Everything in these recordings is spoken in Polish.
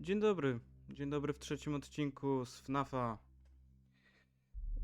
Dzień dobry. Dzień dobry w trzecim odcinku z FNAFa.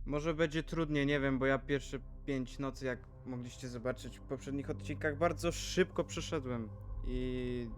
Może będzie trudniej, nie wiem, bo ja pierwsze pięć nocy, jak mogliście zobaczyć w poprzednich odcinkach, bardzo szybko przeszedłem. I.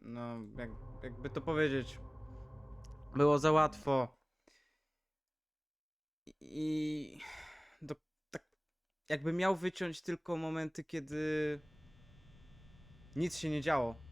No, jak, jakby to powiedzieć. Było za łatwo. I. Do, tak. Jakby miał wyciąć tylko momenty, kiedy. Nic się nie działo.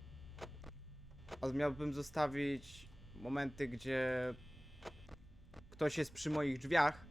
A miałbym zostawić momenty, gdzie ktoś jest przy moich drzwiach.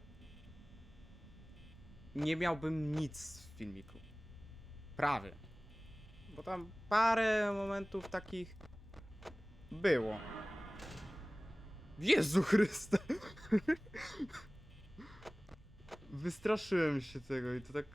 Nie miałbym nic w filmiku. Prawie. Bo tam parę momentów takich było. Jezu Chryste! Wystraszyłem się tego i to tak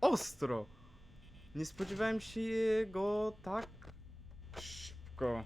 ostro. Nie spodziewałem się go tak szybko.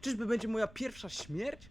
Czyżby będzie moja pierwsza śmierć?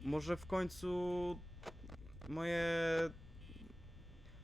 Może w końcu moje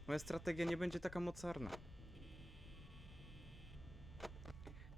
moja strategia nie będzie taka mocarna.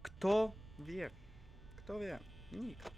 Kto wie? Kto wie? Nikt.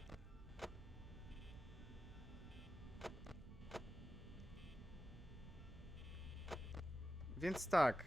Więc tak.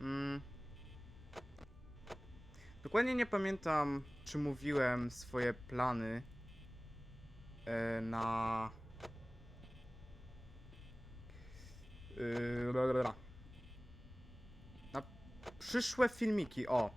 Mm, dokładnie nie pamiętam, czy mówiłem swoje plany e, na. La. na przyszłe filmiki, o.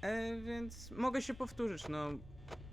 E, więc mogę się powtórzyć, no.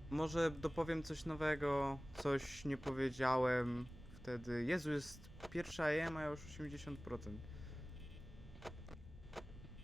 Może dopowiem coś nowego, coś nie powiedziałem wtedy. Jezu, jest pierwsza EM, a już 80%.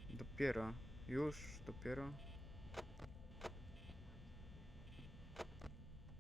Dopiero. Już, dopiero.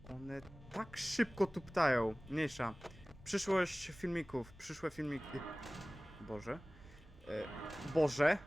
One tak szybko tuptają. Mniejsza. Przyszłość filmików, przyszłe filmiki. Boże. E, Boże.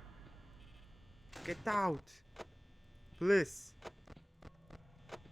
Get out. Please.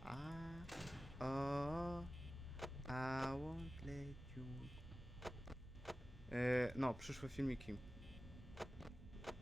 A, o, I won't let you. E, no, przyszłe filmiki.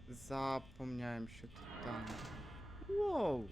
Zapomniałem się totalnie. Wow.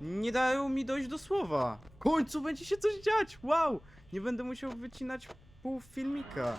Nie dają mi dojść do słowa. W końcu będzie się coś dziać. Wow. Nie będę musiał wycinać pół filmika.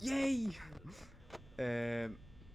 Jej. E,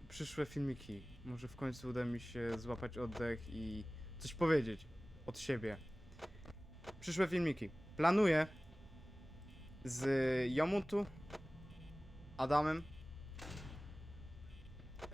przyszłe filmiki. Może w końcu uda mi się złapać oddech i coś powiedzieć od siebie. Przyszłe filmiki. Planuję z Yomutu, Adamem,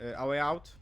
y, A Way Out.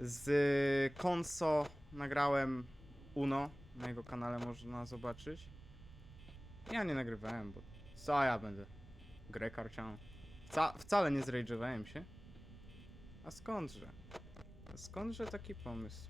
Z Konso nagrałem Uno, na jego kanale można zobaczyć. Ja nie nagrywałem, bo co ja będę? Grę karcianą. Wca wcale nie zrage'owałem się. A skądże? A skądże taki pomysł?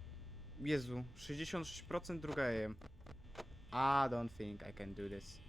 Jezu, 66% druga AM. I don't think I can do this.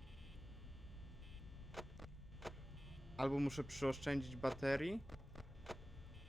Albo muszę przyoszczędzić baterii,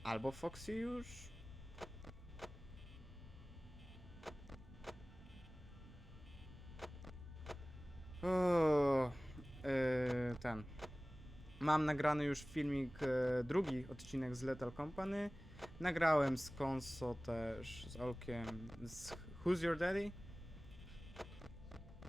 albo Foxy już. O, yy, ten. Mam nagrany już filmik, e, drugi odcinek z Lethal Company. Nagrałem z Konso też, z Olkiem, z Who's Your Daddy.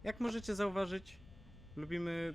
Jak możecie zauważyć, lubimy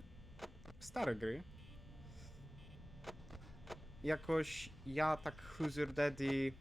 stare gry. Jakoś ja tak Who's Your Daddy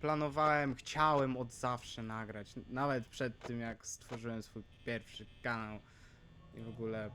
planowałem, chciałem od zawsze nagrać. Nawet przed tym jak stworzyłem swój pierwszy kanał i w ogóle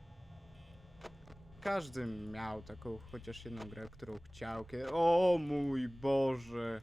każdy miał taką chociaż jedną grę, którą chciał. Kiedy... O mój Boże!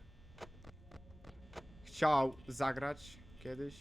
Chciał zagrać kiedyś.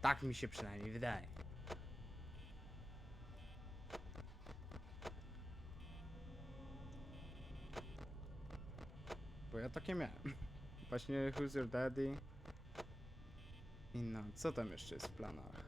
Tak mi się przynajmniej wydaje. Bo ja takie miałem. Właśnie Who's Your Daddy. I no, co tam jeszcze jest w planach?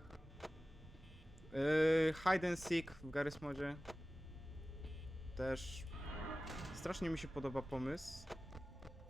Yy, hide and Seek w Garry's Modzie. Też strasznie mi się podoba pomysł.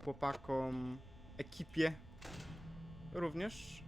Chłopakom, ekipie również.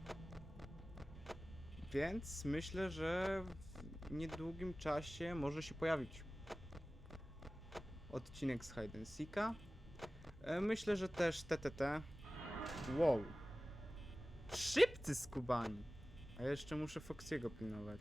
Więc myślę, że niedługim czasie może się pojawić odcinek z Hide and Seeka. E, Myślę, że też TTT. Wow. Szybcy skubani. A jeszcze muszę Foxiego pilnować.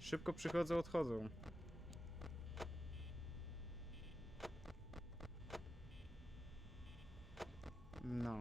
Szybko przychodzą, odchodzą. No.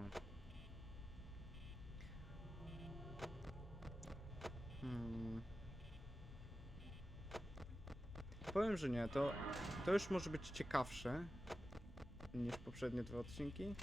Hmm. Powiem, że nie, to, to już może być ciekawsze niż poprzednie dwa odcinki.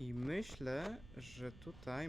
I myślę, że tutaj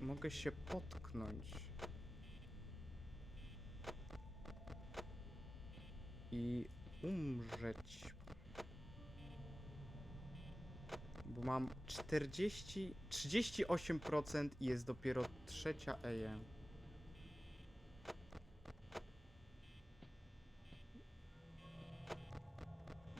mogę się potknąć. I umrzeć. Bo mam 40, 38% i jest dopiero trzecia AM.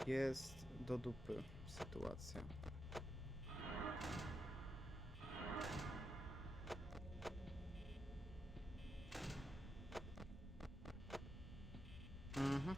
Jest do dupy sytuacja. Mhm.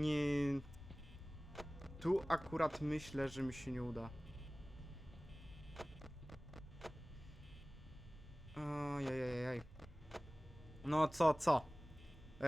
Nie. Tu akurat myślę, że mi się nie uda. Ojej. No co, co?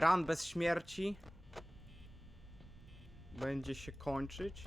Run bez śmierci będzie się kończyć.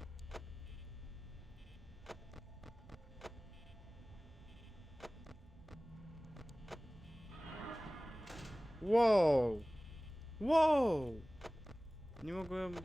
Wow! Wow! Nie mogłem.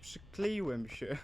Przykleiłem się.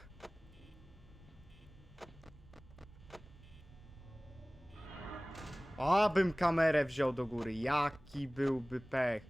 Abym kamerę wziął do góry. Jaki byłby pech.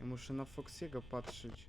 Ja muszę na Foxiego patrzeć.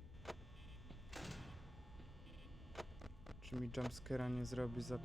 Czy mi jumpscare'a nie zrobi za...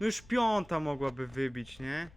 No już piąta mogłaby wybić, nie?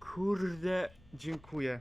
Kurde, dziękuję.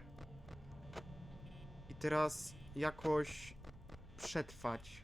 I teraz jakoś przetrwać.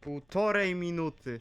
Półtorej minuty.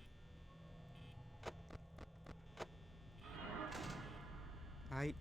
Aj.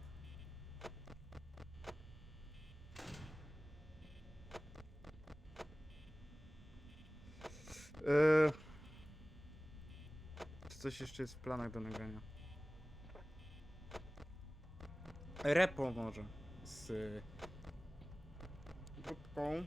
Czy coś jeszcze jest w planach do nagrania? Repo może z grupką.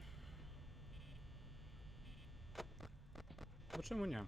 Bo czemu nie?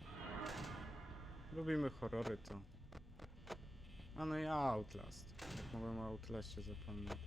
Lubimy horrory to. A no i Outlast. Jak mogłem o Outlastie zapomnieć.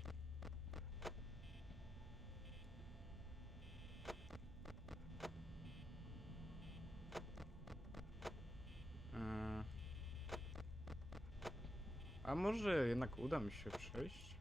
Może jednak uda mi się przejść?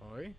Oj.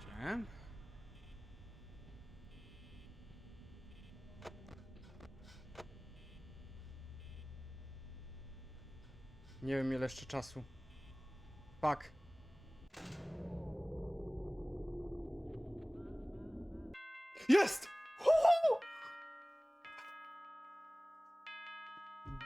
Gdzie? Nie wiem ile jeszcze czasu. Fuck. Jest!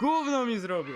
Gówno mi zrobił!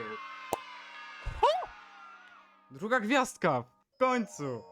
Druga gwiazdka! W końcu!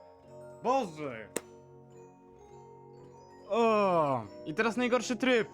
Boże! O! I teraz najgorszy tryb!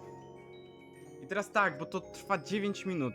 I teraz tak, bo to trwa 9 minut.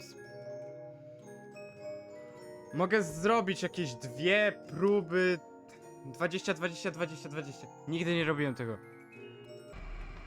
Mogę zrobić jakieś dwie próby 20, 20, 20, 20. Nigdy nie robiłem tego.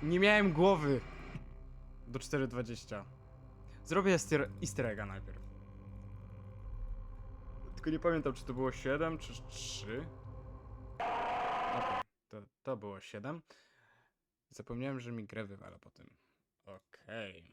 Nie miałem głowy do 4.20. Zrobię easter, easter egga najpierw. Tylko nie pamiętam, czy to było 7 czy 3. tylko to było 7. Zapomniałem, że mi grę wywala po tym. Okej.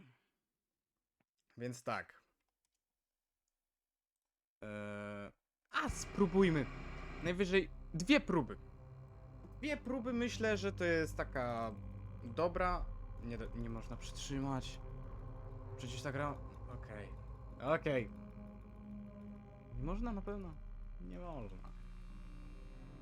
Więc tak. Eee, a, spróbujmy. Najwyżej dwie próby. Dwie próby myślę, że to jest taka dobra. Nie, nie można przytrzymać. Przecież ta gra. Okej. Okej. Nie można na pewno? Nie można.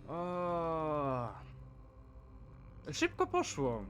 O. Szybko poszło.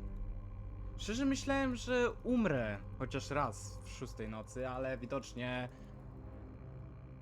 Szczerze myślałem, że umrę chociaż raz w szóstej nocy, ale widocznie.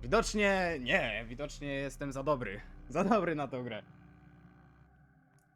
Widocznie nie, widocznie jestem za dobry. Za dobry na tą grę.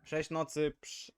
Sześć nocy przy...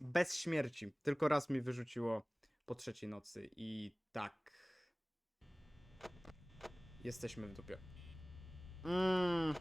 bez śmierci. Tylko raz mi wyrzuciło po trzeciej nocy i tak. Jesteśmy w dupie. Mm.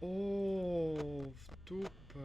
O, w dupę.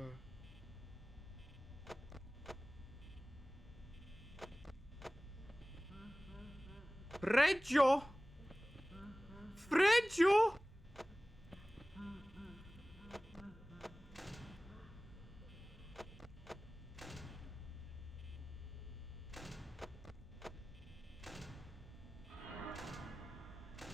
Fredzio!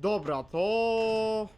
Dobra, to...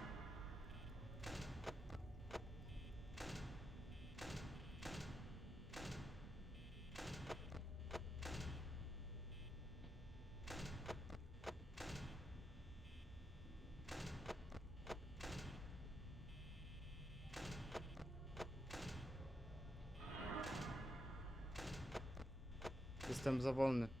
Jestem za wolny.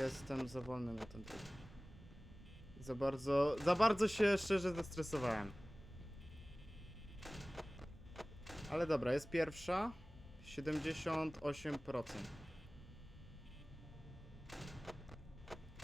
Jestem za wolny na ten tryb. Za bardzo, za bardzo się szczerze zestresowałem. Ale dobra, jest pierwsza. 78%.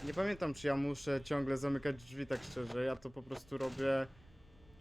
Nie pamiętam, czy ja muszę ciągle zamykać drzwi, tak szczerze. Ja to po prostu robię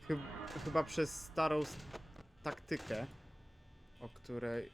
chyb chyba przez starą taktykę, o której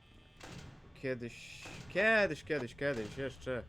kiedyś, kiedyś, kiedyś, kiedyś jeszcze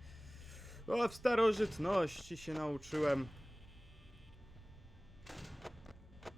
o, w starożytności się nauczyłem.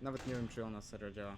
Nawet nie wiem, czy ona serio działa.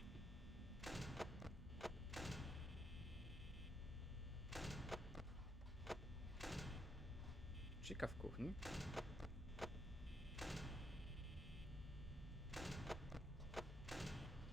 Chica w kuchni.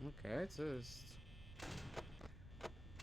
Okej, co jest?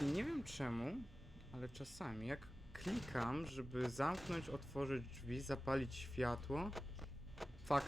I nie wiem czemu, ale czasami jak klikam, żeby zamknąć, otworzyć drzwi, zapalić światło. Fuck.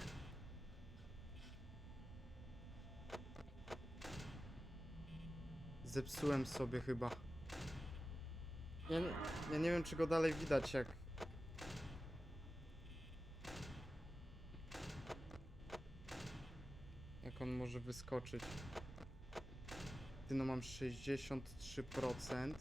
Zepsułem sobie chyba. Ja nie, ja nie wiem, czy go dalej widać, jak... Jak on może wyskoczyć. Ty no mam 63%.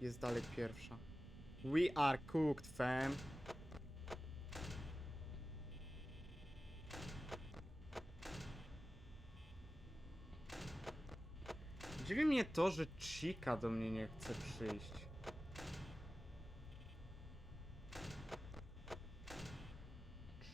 Jest dalej pierwsza. We are cooked, fam. Dziwi mnie to, że Chica do mnie nie chce przyjść.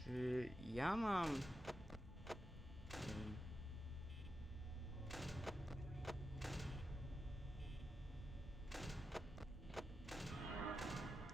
Czy ja mam... Nie wiem.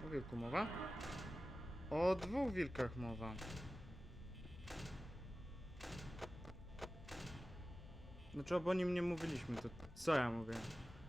O wilku mowa? O dwóch wilkach mowa. Znaczy, bo o nim nie mówiliśmy, to co ja mówię?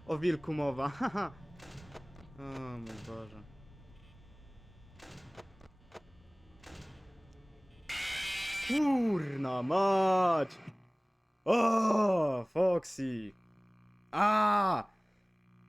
O wilku mowa, haha. O mój Boże. Kurna mać! O, Foxy! A!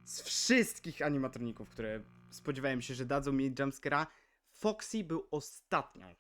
Z wszystkich animatroników, które spodziewałem się, że dadzą mi jumpscare'a, Foxy był ostatnią,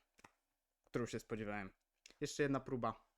którą się spodziewałem. Jeszcze jedna próba.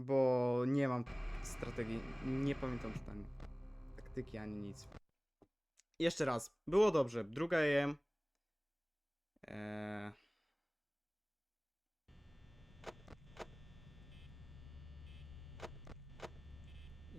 bo nie mam strategii, nie pamiętam totalnie taktyki ani nic. Jeszcze raz, było dobrze, druga EM. Eee...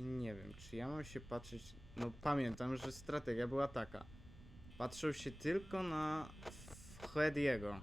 Nie wiem, czy ja mam się patrzeć. No pamiętam, że strategia była taka. Patrzył się tylko na Frediego,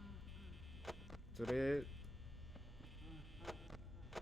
który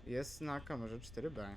jest na kamerze 4B.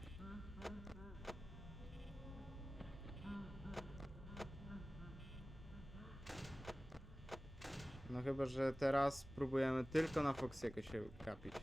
No chyba, że teraz próbujemy tylko na Foxiego się kapić.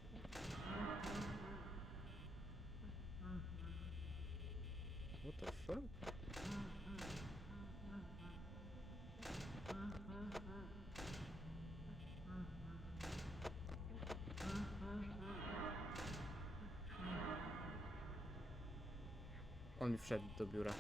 Biura.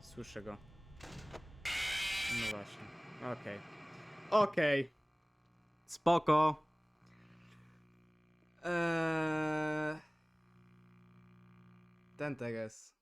Słyszę go. No właśnie. Okej. Okej. Spoko. Eee... Ten teges.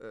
Eee...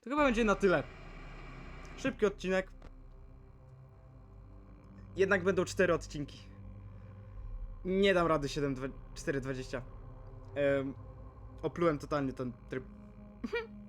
To chyba będzie na tyle. Szybki odcinek. Jednak będą cztery odcinki. Nie dam rady 7, 4,20. Um, oplułem totalnie ten tryb.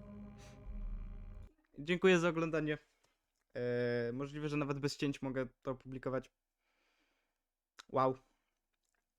Dziękuję za oglądanie. E, możliwe, że nawet bez cięć mogę to opublikować. Wow.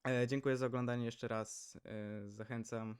E, dziękuję za oglądanie jeszcze raz. E, zachęcam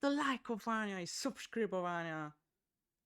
do lajkowania i subskrybowania.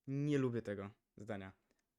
Nie lubię tego zdania,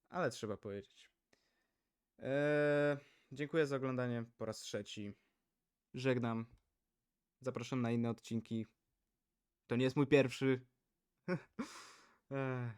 ale trzeba powiedzieć. Eee, dziękuję za oglądanie po raz trzeci. Żegnam. Zapraszam na inne odcinki. To nie jest mój pierwszy. Ech.